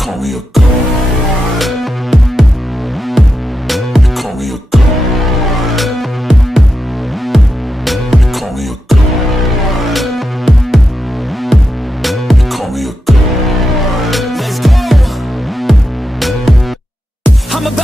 call me a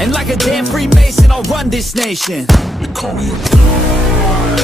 And like a damn Freemason, I'll run this nation They call me a god.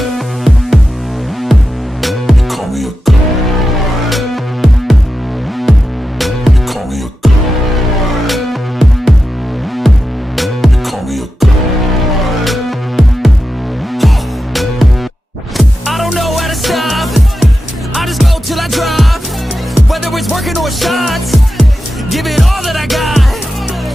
They call me a god. They call me a god. They call me a god. I don't know how to stop I just go till I drop Whether it's working or shots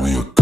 Anlamı yok.